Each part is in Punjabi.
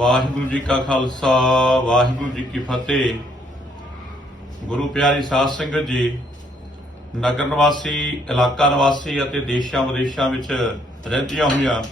ਵਾਹਿਗੁਰੂ ਜੀ ਕਾ ਖਾਲਸਾ, ਵਾਹਿਗੁਰੂ ਜੀ ਕੀ ਫਤਿਹ। ਗੁਰੂ ਪਿਆਰੀ ਸਾਧ ਸੰਗਤ ਜੀ, ਨਗਰ ਨਿਵਾਸੀ, ਇਲਾਕਾ ਨਿਵਾਸੀ ਅਤੇ ਦੇਸ਼ਾਂ ਵਿਦੇਸ਼ਾਂ ਵਿੱਚ ਰਹਿੰਦੀਆਂ ਹੋਈਆਂ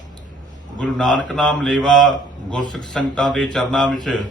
ਗੁਰੂ ਨਾਨਕ ਨਾਮ ਲੇਵਾ ਗੁਰਸਿੱਖ ਸੰਗਤਾਂ ਦੇ ਚਰਨਾਂ ਵਿੱਚ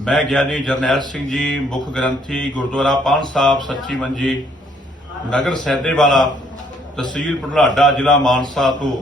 ਮੈਂ ਗਿਆਨੀ ਜਰਨੈਲ ਸਿੰਘ ਜੀ, ਮੁੱਖ ਗ੍ਰੰਥੀ ਗੁਰਦੁਆਰਾ ਪਾਨ ਸਾਹਿਬ, ਸੱਚੀ ਮੰਜੀ, ਨਗਰ ਸੈਦੇਵਾਲਾ ਤਹਿਸੀਲ ਬੁਢਲਾਡਾ, ਜ਼ਿਲ੍ਹਾ ਮਾਨਸਾ ਤੋਂ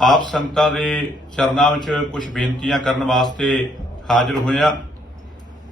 ਆਪ ਸੰਗਤਾਂ ਦੇ ਚਰਨਾਂ ਵਿੱਚ ਕੁਝ ਬੇਨਤੀਆਂ ਕਰਨ ਵਾਸਤੇ ਹਾਜ਼ਰ ਹੋਇਆ।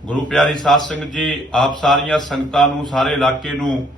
ਗੁਰੂ ਪਿਆਰੀ ਸਾਧ ਸੰਗਤ ਜੀ, ਆਪ ਸਾਰੀਆਂ ਸੰਗਤਾਂ ਨੂੰ, ਸਾਰੇ ਇਲਾਕੇ ਨੂੰ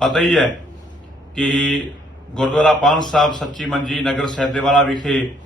ਪਤਾ ਹੀ ਹੈ ਕਿ ਗੁਰਦੁਆਰਾ ਪਾਨ ਸਾਹਿਬ ਸੱਚੀ ਮੰਜੀ ਨਗਰ ਸੈਦੇਵਾਲਾ ਵਿਖੇ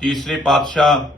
ਤੀਸਰੇ ਪਾਤਸ਼ਾਹ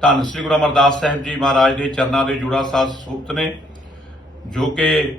ਧੰਨ ਸ੍ਰੀ ਗੁਰੂ ਅਮਰਦਾਸ ਸਾਹਿਬ ਜੀ ਮਹਾਰਾਜ ਦੇ ਚਰਨਾਂ ਦੇ ਜੁੜਾ ਸਾਧ ਸੂਕਤ ਨੇ, ਜੋ ਕਿ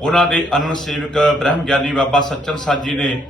ਉਹਨਾਂ ਦੇ ਅਨੰਦ ਸੇਵਕ ਬ੍ਰਹਮ ਗਿਆਨੀ ਬਾਬਾ ਸੱਚਨ ਸਾਜੀ ਨੇ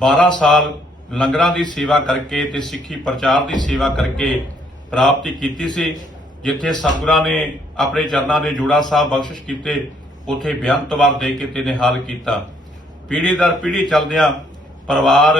12 ਸਾਲ ਲੰਗਰਾਂ ਦੀ ਸੇਵਾ ਕਰਕੇ ਤੇ ਸਿੱਖੀ ਪ੍ਰਚਾਰ ਦੀ ਸੇਵਾ ਕਰਕੇ ਪ੍ਰਾਪਤੀ ਕੀਤੀ ਸੀ ਜਿੱਥੇ ਸਤਿਗੁਰਾਂ ਨੇ ਆਪਣੇ ਚਰਨਾਂ ਦੇ ਜੋੜਾ ਸਾਹਿਬ ਬਖਸ਼ਿਸ਼ ਕੀਤੇ ਉਥੇ ਬੇਅੰਤ ਵਰ ਦੇ ਕੇ ਤੇ ਨਿਹਾਲ ਕੀਤਾ। ਪੀੜ੍ਹੀ ਦਰ ਪੀੜ੍ਹੀ ਚੱਲਦਿਆਂ ਪਰਿਵਾਰ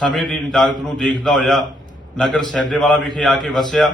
ਸਮੇਂ ਦੀ ਨਿਤਾਗਤ ਨੂੰ ਦੇਖਦਾ ਹੋਇਆ ਨਗਰ ਸੈਦੇਵਾਲਾ ਵਿਖੇ ਆ ਕੇ ਵਸਿਆ।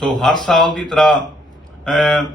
ਸੋ ਹਰ ਸਾਲ ਦੀ ਤਰ੍ਹਾਂ ਅਮ,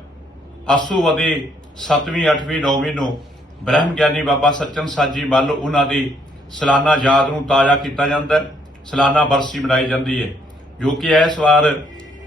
ਆਸੂ ਵਦੇ 7ਵੀਂ 8ਵੀਂ 9ਵੀਂ ਨੂੰ ਬ੍ਰਹਮ ਗਿਆਨੀ ਬਾਬਾ ਸੱਚਨ ਸਾਜੀ ਵੱਲ ਉਹਨਾਂ ਦੀ ਸਾਲਾਨਾ ਯਾਦ ਨੂੰ ਤਾਜ਼ਾ ਕੀਤਾ ਜਾਂਦਾ ਹੈ। ਸਾਲਾਨਾ ਬਰਸੀ ਮਨਾਈ ਜਾਂਦੀ ਹੈ। ਜੋ ਕਿ ਇਸ ਵਾਰ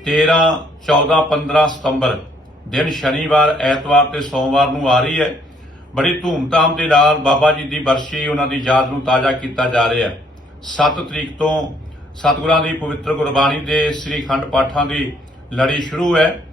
13 14 15 ਸਤੰਬਰ ਦਿਨ ਸ਼ਨੀਵਾਰ, ਐਤਵਾਰ ਤੇ ਸੋਮਵਾਰ ਨੂੰ ਆ ਰਹੀ ਹੈ। ਬੜੀ ਧੂਮਧਾਮ ਦੇ ਨਾਲ ਬਾਬਾ ਜੀ ਦੀ ਬਰਸੀ ਉਹਨਾਂ ਦੀ ਯਾਦ ਨੂੰ ਤਾਜ਼ਾ ਕੀਤਾ ਜਾ ਰਿਹਾ ਹੈ। 7 ਤਰੀਕ ਤੋਂ ਸਤਿਗੁਰਾਂ ਦੀ ਪਵਿੱਤਰ ਗੁਰਬਾਣੀ ਦੇ ਸ੍ਰੀ ਖੰਡ ਪਾਠਾਂ ਦੀ ਲੜੀ ਸ਼ੁਰੂ ਹੈ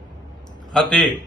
ਅਤੇ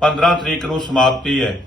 15 ਤਰੀਕ ਨੂੰ ਸਮਾਪਤੀ ਹੈ।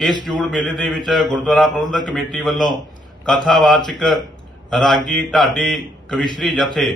ਇਸ ਜੂੜ ਮੇਲੇ ਦੇ ਵਿੱਚ ਗੁਰਦੁਆਰਾ ਪ੍ਰਬੰਧਕ ਕਮੇਟੀ ਵੱਲੋਂ ਕਥਾਵਾਚਕ ਰਾਗੀ ਢਾਡੀ ਕਵਿਸ਼ਰੀ ਜਥੇ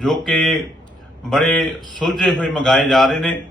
ਜੋ ਕਿ ਬੜੇ ਸੁਲਝੇ ਹੋਏ ਮੰਗਾਏ ਜਾ ਰਹੇ ਨੇ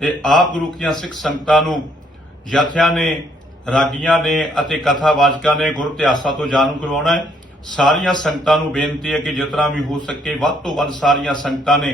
ਤੇ ਆਪ ਗੁਰੂ ਕੀਆਂ ਸਿੱਖ ਸੰਗਤਾਂ ਨੂੰ ਜਥਿਆਂ ਨੇ, ਰਾਗੀਆਂ ਨੇ ਅਤੇ ਕਥਾਵਾਚਕਾਂ ਨੇ ਗੁਰ ਇਤਿਹਾਸਾਂ ਤੋਂ ਜਾਣੂ ਕਰਵਾਉਣਾ ਹੈ। ਸਾਰੀਆਂ ਸੰਗਤਾਂ ਨੂੰ ਬੇਨਤੀ ਹੈ ਕਿ ਜਿਤਨਾ ਵੀ ਹੋ ਸਕੇ ਵੱਧ ਤੋਂ ਵੱਧ ਸਾਰੀਆਂ ਸੰਗਤਾਂ ਨੇ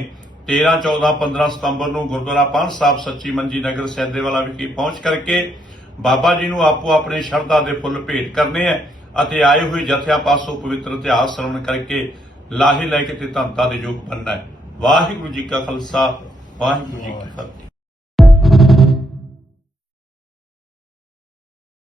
13 14 15 ਸਤੰਬਰ ਨੂੰ ਗੁਰਦੁਆਰਾ ਪਾਨ ਸਾਹਿਬ ਸੱਚੀ ਮੰਜੀ ਨਗਰ ਸੈਦੇਵਾਲਾ ਵਿਖੇ ਪਹੁੰਚ ਕਰਕੇ ਬਾਬਾ ਜੀ ਨੂੰ ਆਪੋ ਆਪਣੇ ਸ਼ਰਧਾ ਦੇ ਫੁੱਲ ਭੇਟ ਕਰਨੇ ਹੈ। ਅਤੇ ਆਏ ਹੋਏ ਜਥਿਆਂ ਪਾਸੋਂ ਪਵਿੱਤਰ ਇਤਿਹਾਸ ਸਰਵਣ ਕਰਕੇ ਲਾਹੇ ਲੈ ਕੇ ਤੇ ਧੰਤਾ ਦੇ ਯੋਗ ਬਣਨਾ ਹੈ। ਵਾਹਿਗੁਰੂ ਜੀ ਕਾ ਖਾਲਸਾ, ਵਾਹਿਗੁਰੂ ਜੀ ਕੀ ਫਤਿਹ।